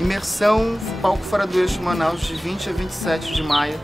programação, Palco Fora do Eixo Manaus, de 20 a 27 de maio.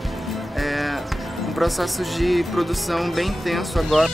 É um processo de produção bem intenso agora.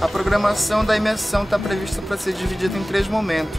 A programação da imersão está prevista para ser dividida em três momentos.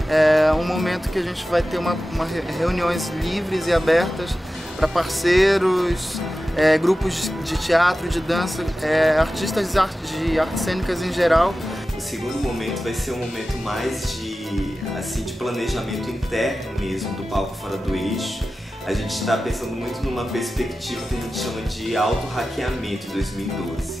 É um momento que a gente vai ter uma, uma reuniões livres e abertas para parceiros, é, grupos de teatro, de dança, é, artistas de, de artes cênicas em geral. O segundo momento vai ser um momento mais de, assim, de planejamento interno mesmo do palco fora do eixo. A gente está pensando muito numa perspectiva que a gente chama de auto-hackeamento 2012,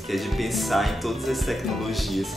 que é de pensar em todas as tecnologias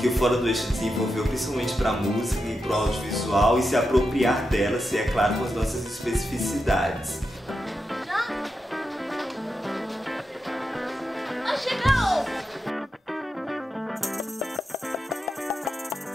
que o Fora do Eixo desenvolveu, principalmente para a música e para o audiovisual, e se apropriar delas, e é claro, com as nossas especificidades.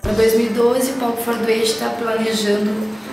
Para 2012, o Palco Fora do Eixo está planejando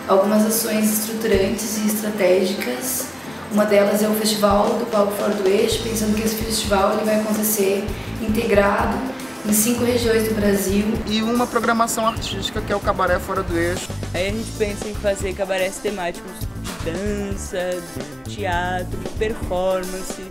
algumas ações estruturantes e estratégicas. Uma delas é o Festival do Palco Fora do Eixo, pensando que esse festival ele vai acontecer integrado em cinco regiões do Brasil. E uma programação artística que é o Cabaré Fora do Eixo. Aí a gente pensa em fazer cabarés temáticos dança, teatro, performance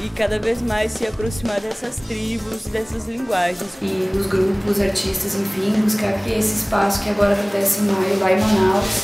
e cada vez mais se aproximar dessas tribos, dessas linguagens. E os grupos, artistas, enfim, buscar que esse espaço que agora acontece em maio, lá em Manaus,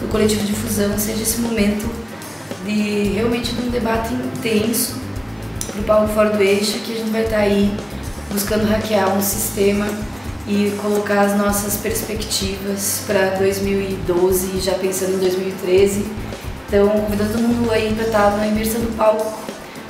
no coletivo de fusão, seja esse momento de realmente de um debate intenso para o palco fora do eixo, que a gente vai estar aí buscando hackear um sistema e colocar as nossas perspectivas para 2012, já pensando em 2013. Então, convidando todo mundo aí para estar na imersão do palco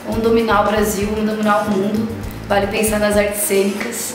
Vamos dominar o Brasil, vamos dominar o mundo. Vale pensar nas artes cênicas.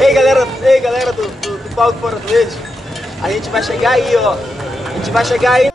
Ei galera, ei galera do, do, do palco fora do eixo, a gente vai chegar aí ó, a gente vai chegar aí